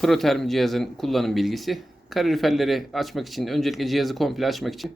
ProTherm cihazın kullanım bilgisi. Kaloriferleri açmak için, öncelikle cihazı komple açmak için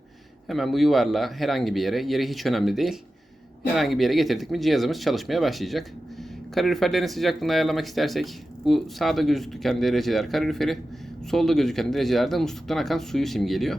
hemen bu yuvarlağı herhangi bir yere, yeri hiç önemli değil. Herhangi bir yere getirdik mi cihazımız çalışmaya başlayacak. Kaloriferlerin sıcaklığını ayarlamak istersek bu sağda gözüken dereceler kaloriferi, solda gözüken derecelerde musluktan akan suyu simgeliyor.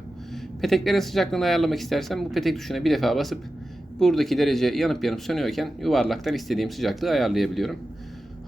Peteklerin sıcaklığını ayarlamak istersem bu petek tuşuna bir defa basıp buradaki derece yanıp yanıp sönüyorken yuvarlaktan istediğim sıcaklığı ayarlayabiliyorum.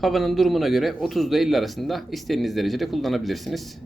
Havanın durumuna göre 30 ile 50 arasında istediğiniz derecede kullanabilirsiniz.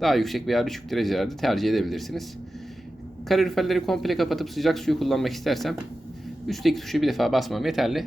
Daha yüksek veya düşük derecelerde tercih edebilirsiniz. Kaloriferleri komple kapatıp sıcak suyu kullanmak istersem üstteki tuşu bir defa basmam yeterli.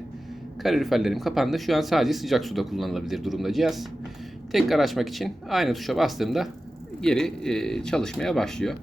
Kaloriferlerim kapandı. Şu an sadece sıcak suda kullanılabilir durumda cihaz. Tekrar açmak için aynı tuşa bastığımda geri e, çalışmaya başlıyor.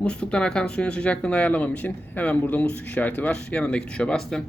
Musluktan akan suyun sıcaklığını ayarlamam için hemen burada musluk işareti var. Yanındaki tuşa bastım.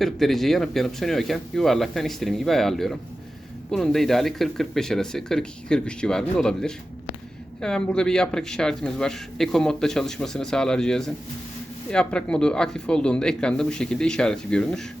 40 derece yanıp yanıp sönüyorken yuvarlaktan istediğim gibi ayarlıyorum. Bunun da ideali 40-45 arası 42-43 civarında olabilir. Hemen burada bir yaprak işaretimiz var. Eco modda çalışmasını sağlar cihazın. Yaprak modu aktif olduğunda ekranda bu şekilde işareti görünür.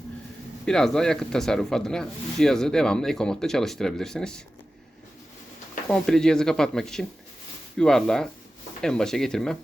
Biraz daha yakıt tasarrufu adına cihazı devamlı Eco modda çalıştırabilirsiniz. Komple cihazı kapatmak için yuvarlağı en başa getirmem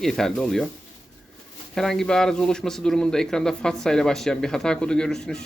yeterli oluyor. Herhangi bir arıza oluşması durumunda ekranda FATSA ile başlayan bir hata kodu görürsünüz.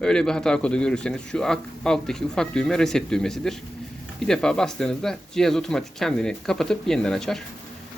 Öyle bir hata kodu görürseniz şu ak- alttaki ufak düğme reset düğmesidir. Bir defa bastığınızda cihaz otomatik kendini kapatıp yeniden açar.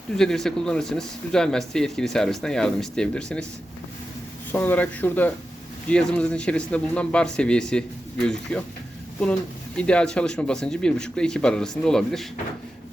Düzelirse kullanırsınız. Düzelmezse yetkili servisten yardım isteyebilirsiniz. Son olarak şurada cihazımızın içerisinde bulunan bar seviyesi gözüküyor. Bunun ideal çalışma basıncı 1.5 ile 2 bar arasında olabilir.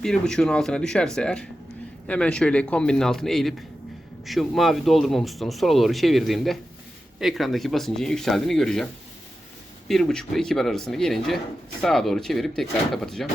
1.5'un altına düşerse eğer hemen şöyle kombinin altına eğilip şu mavi doldurma musluğunu sola doğru çevirdiğimde ekrandaki basıncın yükseldiğini göreceğim. 1.5 ile 2 bar arasında gelince sağa doğru çevirip tekrar kapatacağım.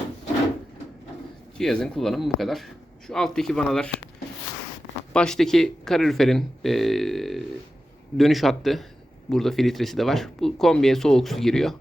Cihazın kullanımı bu kadar. Şu alttaki vanalar baştaki kaloriferin eee, dönüş hattı. Burada filtresi de var. Bu kombiye soğuk su giriyor.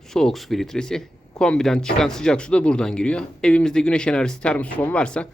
Soğuk su filtresi. Kombiden çıkan sıcak su da buradan giriyor. Evimizde güneş enerjisi termosifon varsa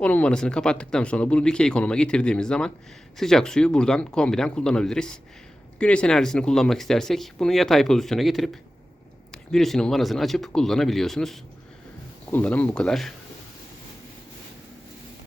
onun vanasını kapattıktan sonra bunu dikey konuma getirdiğimiz zaman sıcak suyu buradan kombiden kullanabiliriz. Güneş enerjisini kullanmak istersek bunu yatay pozisyona getirip güneşin vanasını açıp kullanabiliyorsunuz. Kullanım bu kadar.